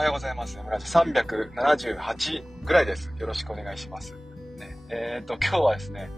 はようございます。村378ぐらいです。よろしくお願いします。ね、えっ、と、今日はですね、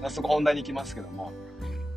早速本題に行きますけども、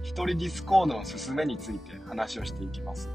一人ディスコードのすすめについて話をしていきます。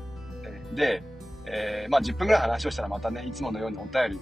で、えー、まあ10分ぐらい話をしたらまたね、いつものようにお便り、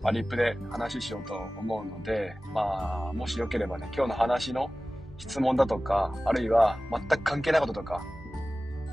まあ、リップで話しようと思うので、まあ、もしよければね、今日の話の質問だとか、あるいは全く関係ないこととか、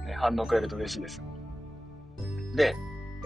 ね、反応くれると嬉しいです。で、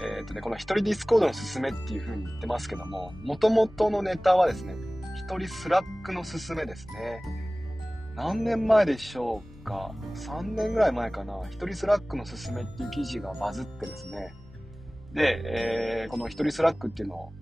えっ、ー、とね、この一人ディスコードのすすめっていう風に言ってますけども、元々のネタはですね、一人スラックのすすめですね。何年前でしょうか ?3 年ぐらい前かな。一人スラックのすすめっていう記事がバズってですね。で、えー、この一人スラックっていうのを、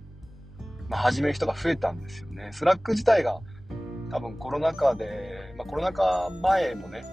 まあ、始める人が増えたんですよね。スラック自体が多分コロナ禍で、まあ、コロナ禍前もね、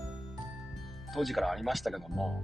当時からありましたけども、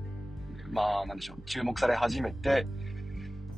まあ、なんでしょう、注目され始めて、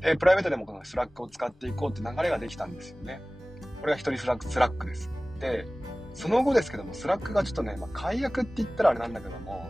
で、プライベートでもこのスラックを使っていこうって流れができたんですよね。これが一人スラック、スラックです。で、その後ですけども、スラックがちょっとね、まあ、解約って言ったらあれなんだけども、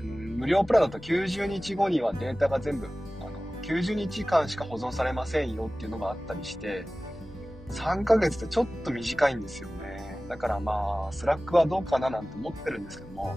うん、無料プランだと90日後にはデータが全部、あの、90日間しか保存されませんよっていうのがあったりして、3ヶ月ってちょっと短いんですよね。だからまあ、スラックはどうかななんて思ってるんですけども、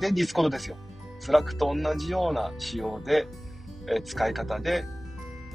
で、ディスコードですよ。スラックと同じような仕様で、え使い方で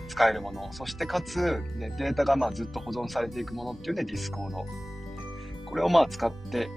使えるもの、そしてかつ、ね、データがまあずっと保存されていくものっていうね、ディスコード。これをまあ使って、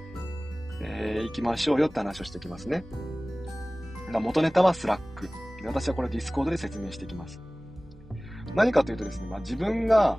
えー、いきましょうよって話をしてきますね。元ネタはスラック。私はこれディスコードで説明していきます。何かというとですね、まあ、自分が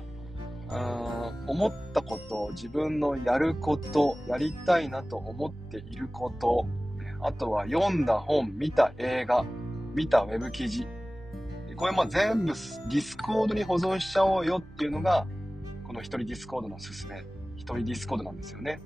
思ったこと、自分のやること、やりたいなと思っていること、あとは読んだ本、見た映画、見たウェブ記事。これも全部ディスコードに保存しちゃおうよっていうのが、この一人ディスコードのすすめ。一人ディスコードなんですよね。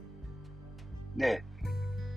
で、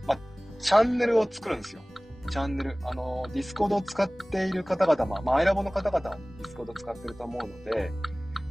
まあ、チャンネルを作るんですよ。チャンネル。あの、ディスコードを使っている方々、まあ、まあ、アイラボの方々はディスコードを使ってると思うので、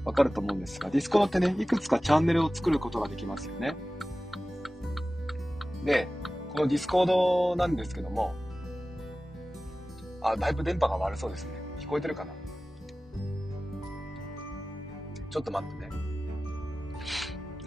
わかると思うんですが、ディスコードってね、いくつかチャンネルを作ることができますよね。で、このディスコードなんですけども、あ、だいぶ電波が悪そうですね。聞こえてるかな？ちょっと待ってね。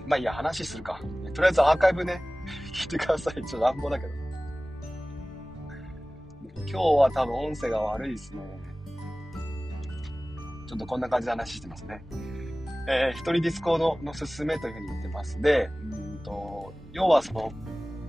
まあいいや、話するか。とりあえずアーカイブね、聞いてください。ちょっと乱暴だけど。今日は多分音声が悪いですね。ちょっとこんな感じで話してますね。えー、一人ディスコードのすすめというふうに言ってます。で、うんと、要はその、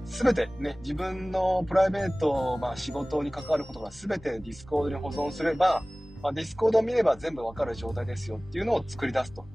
すべてね、自分のプライベート、まあ仕事に関わることがすべてディスコードに保存すれば、まあ、ディスコードを見れば全部わかる状態ですよっていうのを作り出すと。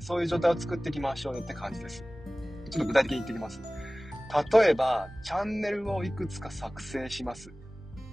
そういう状態を作っていきましょうよって感じです。ちょっと具体的に言ってきます。例えば、チャンネルをいくつか作成します。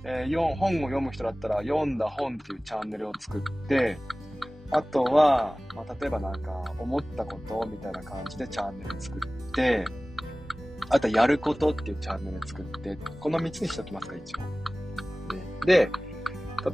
えー、本を読む人だったら、読んだ本っていうチャンネルを作って、あとは、まあ、例えばなんか、思ったことみたいな感じでチャンネル作って、あとはやることっていうチャンネル作って、この3つにしておきますか、一応。で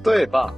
例えば、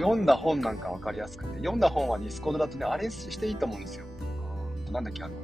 読んだ本なんか分かりやすくて、読んだ本はディスコードだとね、あれしていいと思うんですよ。なんだっけ、あの、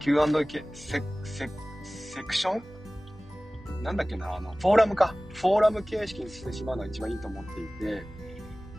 Q&A セセセクションなんだっけな、あの、フォーラムか。フォーラム形式にしてしまうのが一番いいと思っていて、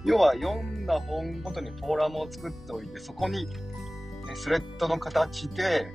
要は読んだ本ごとにフォーラムを作っておいて、そこに、ね、スレッドの形で、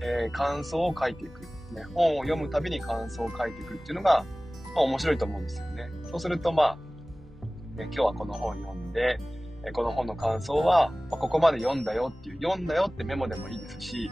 えー、感想を書いていく。ね、本を読むたびに感想を書いていくっていうのが、まあ面白いと思うんですよね。そうするとまあ、今日はこの本読んで、この本の感想は、まここまで読んだよっていう、読んだよってメモでもいいですし、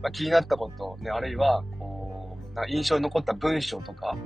まあ、気になったこと、ね、あるいは、こう、な印象に残った文章とか、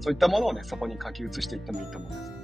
そういったものをね、そこに書き写していってもいいと思うんです。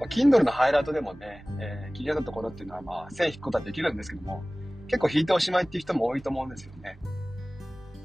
まあ、Kindle のハイライトでもね、えー、気になったところっていうのは、まあ、線引くことはできるんですけども、結構引いておしまいっていう人も多いと思うんですよね。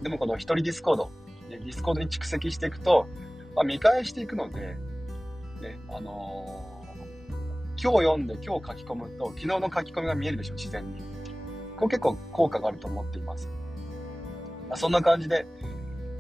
でもこの一人ディスコード、ディスコードに蓄積していくと、まあ、見返していくので、ね、あのー、今日読んで今日書き込むと、昨日の書き込みが見えるでしょ、自然に。これ結構効果があると思っています。まあ、そんな感じで、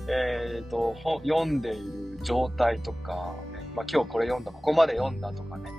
えっ、ー、と、読んでいる状態とか、ね、まあ、今日これ読んだ、ここまで読んだとかね、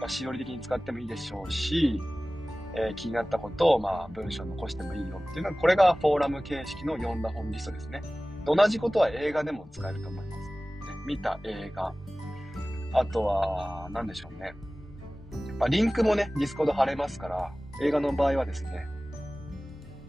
まあ、しおり的に使ってもいいでしょうし、えー、気になったことを、まあ、文章残してもいいよっていうのは、これがフォーラム形式の読んだ本リストですね。同じことは映画でも使えると思います。ね、見た映画、あとは、何でしょうね。まあ、リンクもね、ディスコード貼れますから、映画の場合はですね、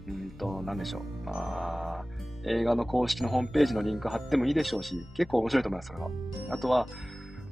うんと、なんでしょう。まあ、映画の公式のホームページのリンク貼ってもいいでしょうし、結構面白いと思います、それは。あとは、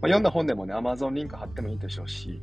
まあ、読んだ本でもね、Amazon リンク貼ってもいいでしょうし、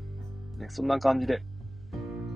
ね、そんな感じで、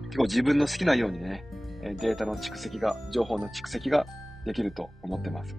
結構自分の好きなようにね、データの蓄積が、情報の蓄積ができると思ってます。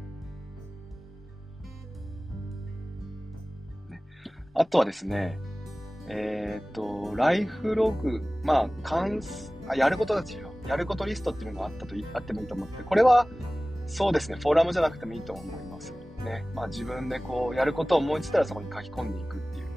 あとはですね、えっ、ー、と、ライフログ、まあ、関あ、やることですよ。やることリストっていうのがあったと、あってもいいと思って、これは、そうですね、フォーラムじゃなくてもいいと思います。ね。まあ自分でこう、やることを思いついたらそこに書き込んでいくっていう。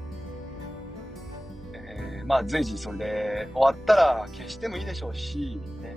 えー、まあ随時それで終わったら消してもいいでしょうし、ね。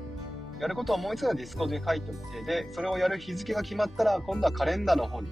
やることを思いついたらディスコードに書いておいて、で、それをやる日付が決まったら、今度はカレンダーの方に、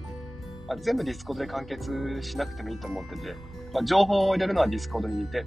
まあ、全部ディスコードで完結しなくてもいいと思ってて、まあ、情報を入れるのはディスコードに入れて、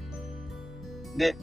で、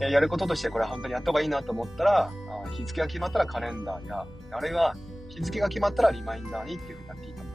えやることとしてこれ本当にやった方がいいなと思ったら、あ日付が決まったらカレンダーや、あるいは日付が決まったらリマインダーにっていうふうになっていいと思い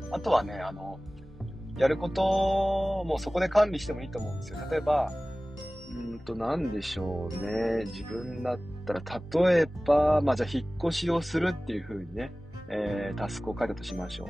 ます。あとはね、あの、やることもそこで管理してもいいと思うんですよ。例えば、うんと、なんでしょうね。自分だったら、例えば、まあ、じゃあ、引っ越しをするっていうふうにね、えー、タスクを書いたとしましょ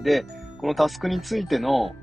う。で、このタスクについての、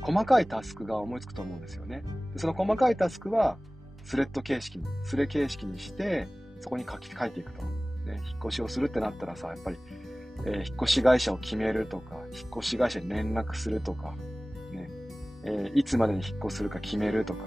細かいタスクが思いつくと思うんですよね。その細かいタスクは、スレッド形式に、スレ形式にして、そこに書き書いていくと。ね、引っ越しをするってなったらさ、やっぱり、えー、引っ越し会社を決めるとか、引っ越し会社に連絡するとか、ね、えー、いつまでに引っ越するか決めるとか、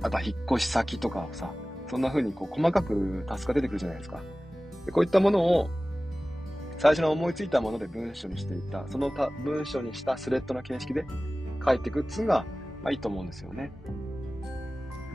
あとは引っ越し先とかをさ、そんな風にこう細かくタスクが出てくるじゃないですか。でこういったものを最初の思いついたもので文章にしていた、その他文章にしたスレッドの形式で書いていくっていうのが、まあいいと思うんですよね。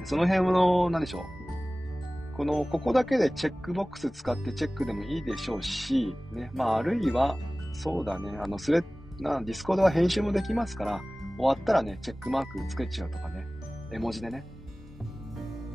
その辺の、何でしょう？この、ここだけでチェックボックス使ってチェックでもいいでしょうし、ね、まあ、あるいは、そうだね、あの、スレな、ディスコードは編集もできますから、終わったらね、チェックマークつけちゃうとかね、絵文字でね、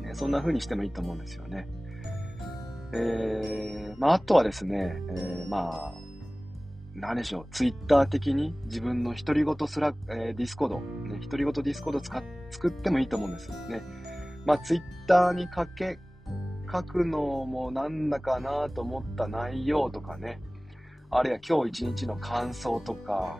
ねそんな風にしてもいいと思うんですよね。えー、まあ、あとはですね、えー、まあ、何でしょう、ツイッター的に自分の独り言すら、えー、ディスコード、ね、独り言ディスコード使作ってもいいと思うんです。ね。まあ、ツイッターにかけ書くのもなんだかなと思った内容とかね、あるいは今日一日の感想とか、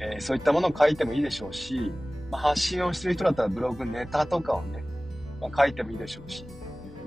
えー、そういったものを書いてもいいでしょうし、まあ、発信をしてる人だったらブログネタとかをね、まあ、書いてもいいでしょうし、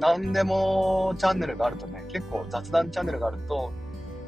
何でもチャンネルがあるとね、結構雑談チャンネルがあると、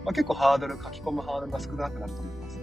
まあ、結構ハードル、書き込むハードルが少なくなると思います。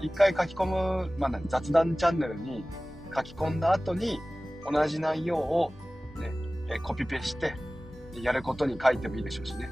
一回書き込む、まあ、雑談チャンネルに書き込んだ後に同じ内容をね、えコピペして、やることに書いてもいいでしょうしね。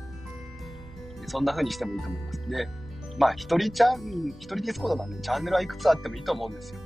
そんな風にしてもいいと思います。で、まあ、一人チャン、一人ディスコードなんで、チャンネルはいくつあってもいいと思うんですよ。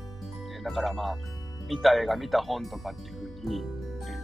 だからまあ、見た映画、見た本とかっていう風に、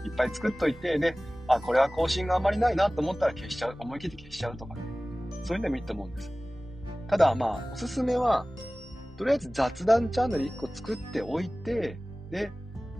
いっぱい作っといて、で、あ、これは更新があまりないなと思ったら消しちゃう、思い切って消しちゃうとかね。そういうのもいいと思うんです。ただまあ、おすすめは、とりあえず雑談チャンネル1個作っておいて、で、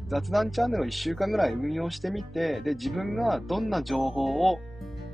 雑談チャンネルを1週間ぐらい運用してみて、で、自分がどんな情報を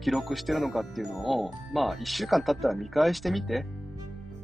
記録してるのかっていうのを、まあ、1週間経ったら見返してみて、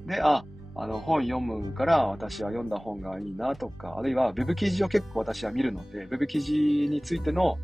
で、あ、あの、本読むから私は読んだ本がいいなとか、あるいは web 記事を結構私は見るので、web 記事についての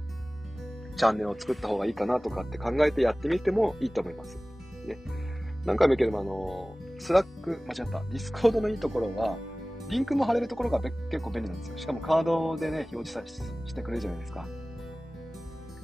チャンネルを作った方がいいかなとかって考えてやってみてもいいと思います。ね。何回も言うけども、あの、スラック、間違った、ディスコードのいいところは、リンクも貼れるところが結構便利なんですよ。しかもカードでね、表示さしてくれるじゃないですか。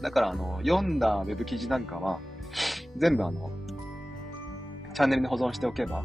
だから、あの、読んだ web 記事なんかは、全部あの、チャンネルに保存しておけば、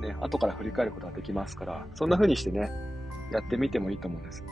ね、後から振り返ることができますから、そんな風にしてね、やってみてもいいと思うんです。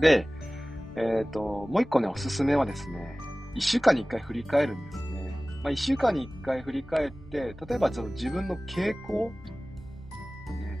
で、えっ、ー、と、もう一個ね、おすすめはですね、一週間に一回振り返るんですね。まあ、一週間に一回振り返って、例えばその自分の傾向ね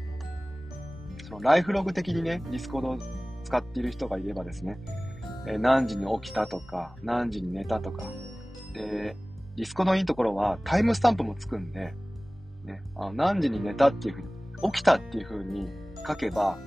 そのライフログ的にね、ディスコードを使っている人がいればですね、え何時に起きたとか、何時に寝たとか、で、ディスコのいいところはタイムスタンプもつくんで、ね、あ何時に寝たっていうふうに、起きたっていうふうに書けば、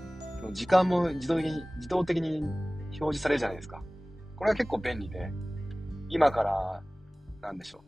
時間も自動的に、自動的に表示されるじゃないですか。これは結構便利で、今から、なんでしょ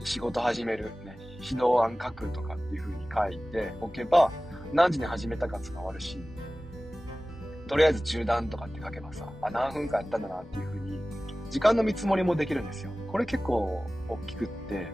う。仕事始める、ね、指導案書くとかっていうふうに書いておけば、何時に始めたか伝わるし、とりあえず中断とかって書けばさ、あ、何分間やったんだなっていうふうに、時間の見積もりもできるんですよ。これ結構大きくって、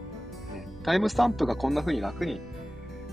タイムスタンプがこんな風に楽に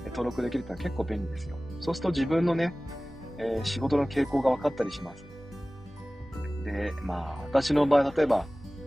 登録できるってのは結構便利ですよ。そうすると自分のね、えー、仕事の傾向が分かったりします。で、まあ、私の場合、例えば、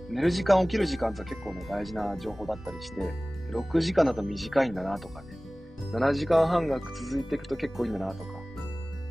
寝る時間、起きる時間って結構ね、大事な情報だったりして、6時間だと短いんだなとかね、7時間半が続いていくと結構いいんだなとか、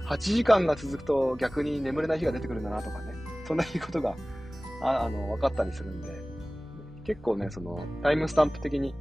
8時間が続くと逆に眠れない日が出てくるんだなとかね、そんなことが、ああの、分かったりするんで、結構ね、その、タイムスタンプ的に、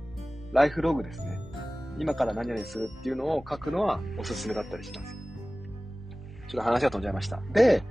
ライフログですね。今から何々するっていうのを書くのはおすすめだったりします。ちょっと話が飛んじゃいました。で、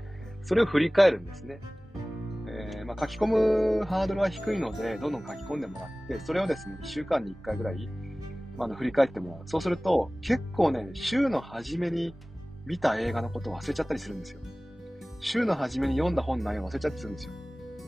それを振り返るんですね。えー、まあ、書き込むハードルは低いので、どんどん書き込んでもらって、それをですね、1週間に1回ぐらい、まあ、の振り返ってもらう。そうすると、結構ね、週の初めに見た映画のことを忘れちゃったりするんですよ。週の初めに読んだ本の内容を忘れちゃったりするんですよ。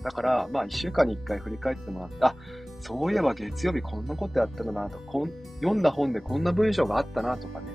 だから、まあ、1週間に1回振り返ってもらって、あ、そういえば月曜日こんなことやったんだなと、こん読んだ本でこんな文章があったなとかね。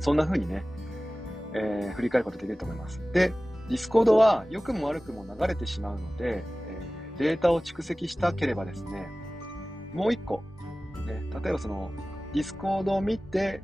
そんな風にね、えー、振り返ることできると思います。で、ディスコードは良くも悪くも流れてしまうので、えー、データを蓄積したければですね、もう一個、ね、例えばその、ディスコードを見て、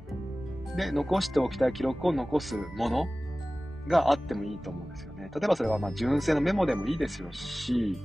で、残しておきたい記録を残すものがあってもいいと思うんですよね。例えばそれはま純正のメモでもいいですよし、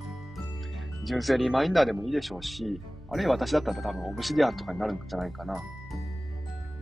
純正リマインダーでもいいでしょうし、あるいは私だったら多分オブシディアンとかになるんじゃないかな。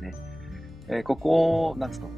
ね。えー、ここ、なんつうの？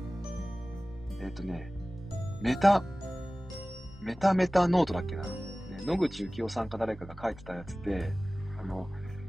えっ、ー、とね、メタ、メタメタノートだっけな？ね、野口幸雄さんか誰かが書いてたやつで、あの、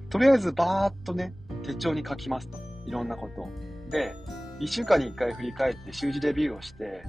とりあえずバーっとね、手帳に書きますと。いろんなこと。で、1週間に1回振り返って習字レビューをして、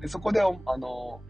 でそこで、あの、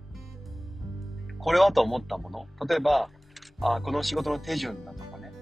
これはと思ったもの。例えば、あこの仕事の手順だとかね。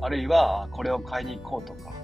あるいは、これを買いに行こうとか。ね、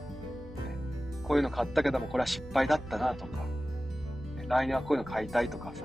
こういうの買ったけども、これは失敗だったなとか。ね、来年はこういうの買いたいとかさ。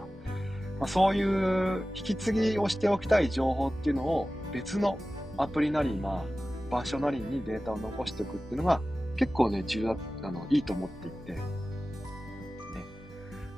まあ、そういう引き継ぎをしておきたい情報っていうのを別のアプリなり、まあ、場所なりにデータを残しておくっていうのが結構ね、重要あの、いいと思っていて、ね。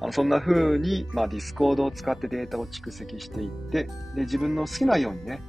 あのそんな風に、まあ、ディスコードを使ってデータを蓄積していって、で、自分の好きなようにね、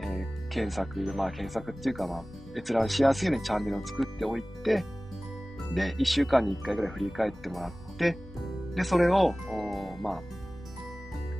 えー、検索、まあ、検索っていうか、まあ、閲覧しやすいようにチャンネルを作っておいて、で、1週間に1回ぐらい振り返ってもらって、で、それを、まあ、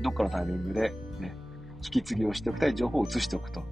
どっかのタイミングで、ね、引き継ぎをしておきたい情報を移しておくと。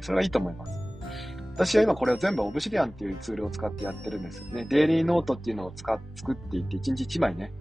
それがいいと思います。私は今これを全部オブシディアンっていうツールを使ってやってるんですよね。デイリーノートっていうのを使っ作っていって、1日1枚ね、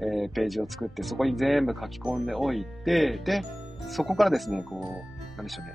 えー、ページを作って、そこに全部書き込んでおいて、で、そこからですね、こう、なんでしょうね、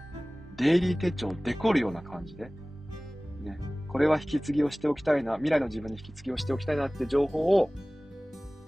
デイリー手帳をデコるような感じで、ね、これは引き継ぎをしておきたいな、未来の自分に引き継ぎをしておきたいなって情報を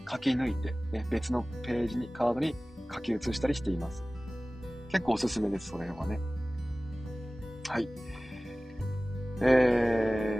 書き抜いて、ね、別のページに、カードに書き写したりしています。結構おすすめです、それはね。はい。え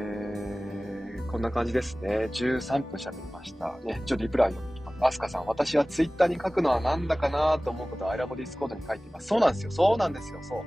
ー、こんな感じですね。13分喋りました。ね、ちょっとリプライ読んでいきます。アスカさん、私はツイッターに書くのはなんだかなと思うことをアイラボディスコードに書いています。そうなんですよ。そうなんですよ。そう。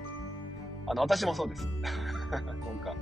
あの、私もそうです。なんか、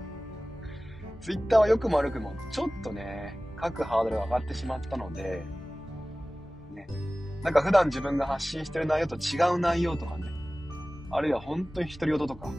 ツイッターは良くも悪くも、ちょっとね、書くハードルが上がってしまったので、ね、なんか普段自分が発信してる内容と違う内容とかね、あるいは本当に独り言とか、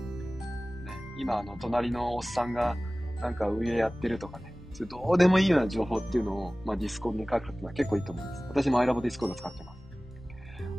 今あの隣のおっさんがなんか運営やってるとかね、それどうでもいいような情報っていうのを、まあ、ディスコードに書くっていうのは結構いいと思います。私もアイラボディスコード使ってます。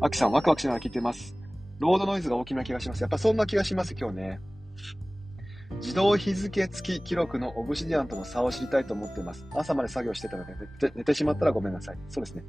アキさん、ワクワクしながら聞いてます。ロードノイズが大きな気がします。やっぱそんな気がします、今日ね。自動日付付き記録のオブシディアンとの差を知りたいと思っています。朝まで作業してたので寝て寝てしまったらごめんなさい。そうですね。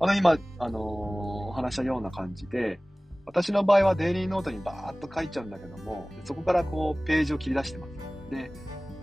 あの、今、あのー、お話したような感じで、私の場合はデイリーノートにバーっと書いちゃうんだけども、そこからこうページを切り出してます。で、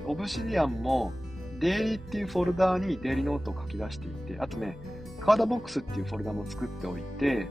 オブシディアンもデイリーっていうフォルダーにデイリーノートを書き出していて、あとね、カードボックスっていうフォルダも作っておいて、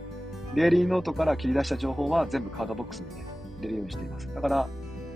デイリーノートから切り出した情報は全部カードボックスにね、入れるようにしています。だから、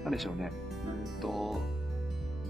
なんでしょうね。うんと、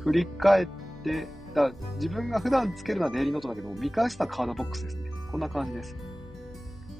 振り返って、だ自分が普段つけるのはデイリーノートだけど、見返したカードボックスですね。こんな感じです。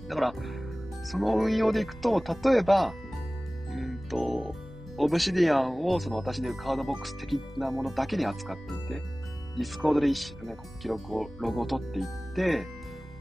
だから、その運用でいくと、例えば、うんと、オブシディアンをその私でいうカードボックス的なものだけに扱っていて、ディスコードで一ね、記録を、ログを取っていって、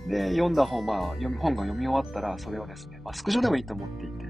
で、読んだ本、まあ、読み、本が読み終わったら、それをですね、まあ、スクショでもいいと思っていて、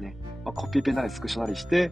ね、まあ、コピペなりスクショなりして、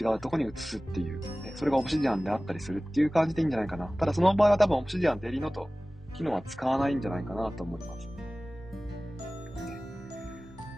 違うとこに移すっていう、ね、それがオブシディアンであったりするっていう感じでいいんじゃないかな。ただその場合は多分オブシディアンデイリーノート機能は使わないんじゃないかなと思います。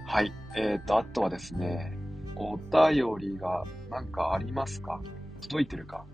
はい。えっ、ー、と、あとはですね、お便りがなんかありますか？届いてるか？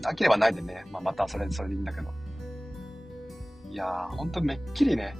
なければないでね、まあ、またそれ、それでいいんだけど。いやー、ほんとめっきりね、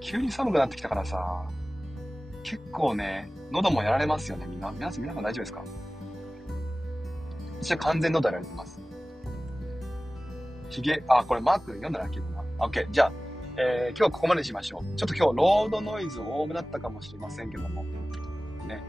急に寒くなってきたからさ、結構ね、喉もやられますよね、みんな。皆さん、皆さん大丈夫ですか？私は完全喉やられてます。ひげ、あ、これマーク読んだらけどな。オッケー。じゃあ、えー、今日はここまでにしましょう。ちょっと今日、ロードノイズ多めだったかもしれませんけども。ね。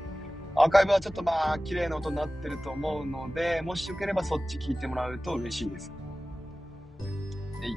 アーカイブはちょっとまあ、綺麗な音になってると思うので、もしよければそっち聞いてもらうと嬉しいです。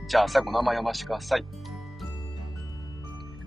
じゃあ、最後名前読ませてください。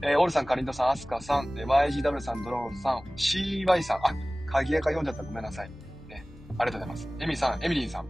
えー、オルさん、カリントさん、アスカさん、え YGW さん、ドローンさん、CY さん、あ、鍵屋か読んじゃったごめんなさい。ね。ありがとうございます。エミさん、エミリーさん。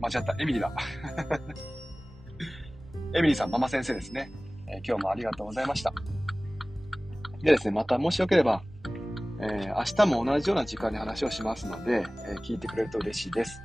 間違った、エミリだ。エミリーさん、ママ先生ですね。えー、今日もありがとうございました。でですね、またもしよければ、えー、明日も同じような時間に話をしますので、えー、聞いてくれると嬉しいです。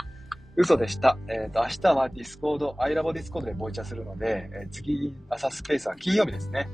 嘘でした。えっ、ー、と、明日はディスコード、アイラボディスコードでボイチャするので、えー、次、朝スペースは金曜日ですね。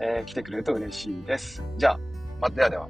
えー、来てくれると嬉しいです。じゃあ、ま、ではでは。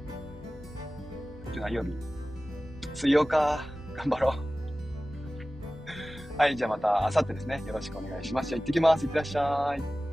今日何曜日？水曜か。頑張ろう。はい、じゃあまた明後日ですね。よろしくお願いします。じゃあ行ってきます。いってらっしゃい。